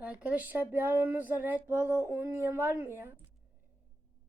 Arkadaşlar bir aramızda Red Bull'u oynayan var mı ya?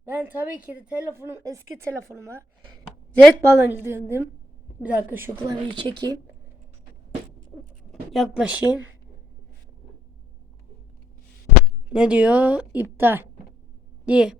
Ben tabii ki de telefonum eski telefonuma Red Bull'a indirdim. Bir dakika şu klavyeyi çekeyim. Yaklaşayım. Ne diyor? İptal. Diye.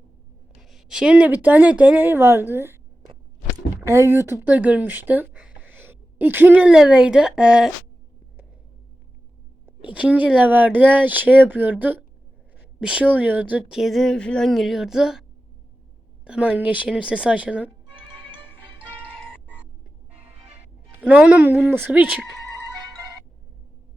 Şimdi bir tane deney vardı. Ben YouTube'da görmüştüm. İkinci leveydi. E, ikinci levelde şey yapıyordu. Bir şey oluyordu. Kedi falan geliyordu. Tamam geçelim sesi açalım. Ne oğlum bu nasıl bir çık?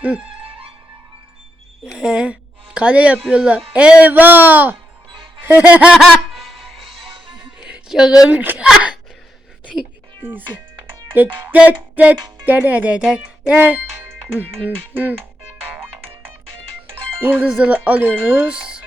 Hı. He, kale yapıyorlar. Eyvah! Çok komik. Neyse. Yıldızları alıyoruz.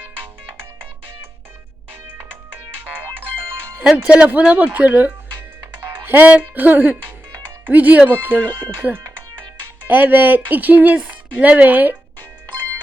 Hem telefona bakıyorum. Hem videoya bakıyorum. Bakın. Evet ikinci level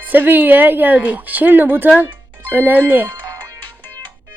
seviyeye geldik. Şimdi bu taraf önemli.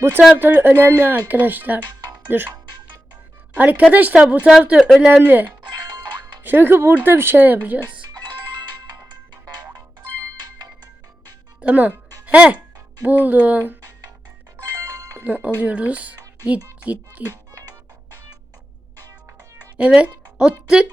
Bu tarafta önemli arkadaşlar. Dur. Arkadaşlar bu tarafta önemli. Çünkü burada bir şey yapacağız. Tamam. He buldum. Bunu alıyoruz. Git git git. Evet attık.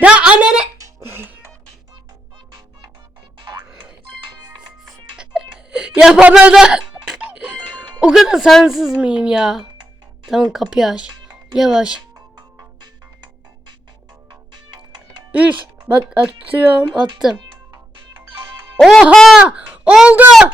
Ya anne Yapamadım. o kadar sansız mıyım ya? Tamam kapıyı aç. Yavaş. Üç. Bak atıyorum attım. Oha! Oldu!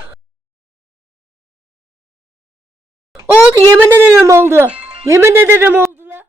Oldu yemin ederim oldu. Yemin ederim oldu lan.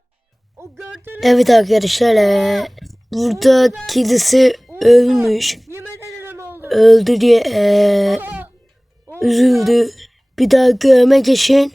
O gördüğünüz Evet arkadaşlar eee, burada kedisi ölmüş. Öldü diye eee, üzüldü. Bir daha görmek için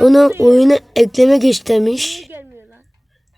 onu oyuna eklemek istemiş.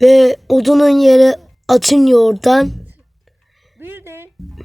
Ve odunun yere atınıyor oradan.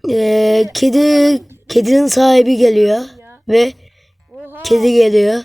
Eee, kedi kedinin sahibi geliyor ve kedi geliyor.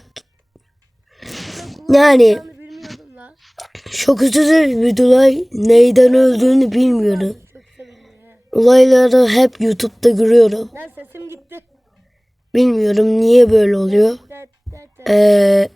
Yani çok üzücü bir olay. Neyden öldüğünü bilmiyorum. Olayları hep YouTube'da görüyorum. Bilmiyorum niye böyle oluyor. Ee,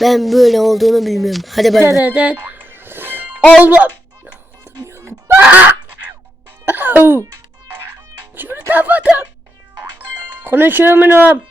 ben böyle olduğunu bilmiyorum. Hadi bay bay. Allah. Şunu kapadım. Konuşuyorum.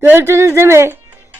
Gördünüz değil mi?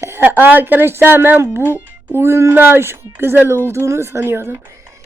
Ee, arkadaşlar ben bu oyunlar çok güzel olduğunu sanıyordum.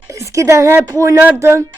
Eskiden hep oynardım.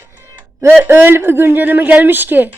Ve öyle bir güncelleme gelmiş ki.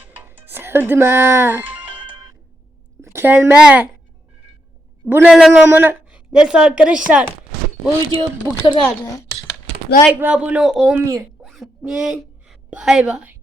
Sevdim ha. Mükemmel. Bu ne lan amına? Neyse arkadaşlar bu video bu kadar. Like ve abone olmayı unutmayın. Bay bay.